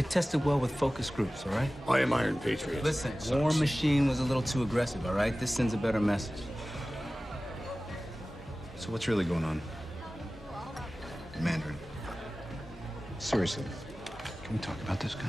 It tested well with focus groups, all right? I am Iron Patriot. Listen, War Machine was a little too aggressive, all right? This sends a better message. So what's really going on? Mandarin. Seriously, can we talk about this guy?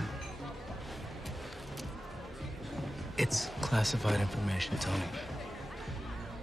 It's classified information, Tony.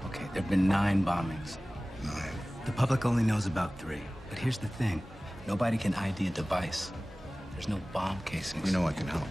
Okay, there have been nine bombings. Nine. The public only knows about three. But here's the thing nobody can ID a device. There's no bomb casings. You know I can help.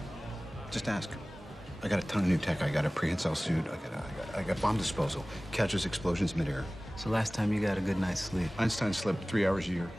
Just ask. I got a ton of new tech. I got a prehensile suit. I got, I got, I got bomb disposal. Catches explosions midair. So last time you got a good night's sleep. Einstein slept three hours a year.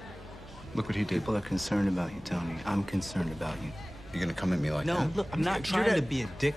Look what he did. People are concerned about you, Tony. I'm concerned about you. You're gonna come at me like No, that? look, I'm not You're trying to dead. be a dick.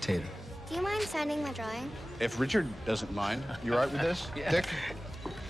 Tater. Do you mind signing my drawing? If Richard doesn't mind, you all right with this? Yeah. Dick?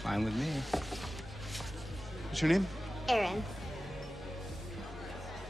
Fine with me. What's your name? Aaron.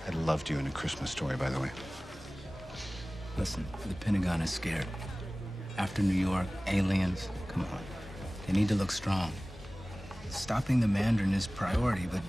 I loved you in A Christmas Story, by the way. Listen, the Pentagon is scared. After New York, aliens, come on. They need to look strong. Stopping the Mandarin is priority, but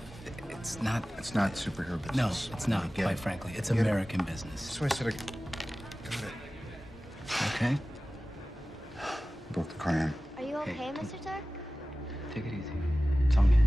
it's not. It's not superhero business. No, it's not, quite it. frankly. It's Get it. American business. That's why I said I got it. Okay? Broke the crayon. Are you okay, come- Mr. Stark? Take it easy. Tony. How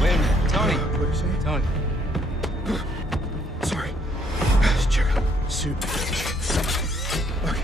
Wait a minute. Tony! Uh, what did you say? Tony. Sorry. Just check out the suit. Okay.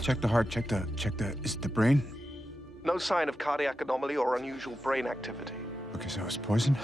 Check the heart. Check the. Check the. Is it the brain? No sign of cardiac anomaly or unusual brain activity. Okay, so it's poison.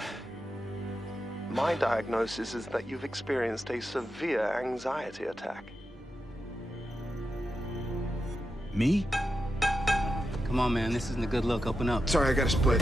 My diagnosis is that you've experienced a severe anxiety attack. Me? Come on, man. This isn't a good look. Open up. Sorry, I got a split.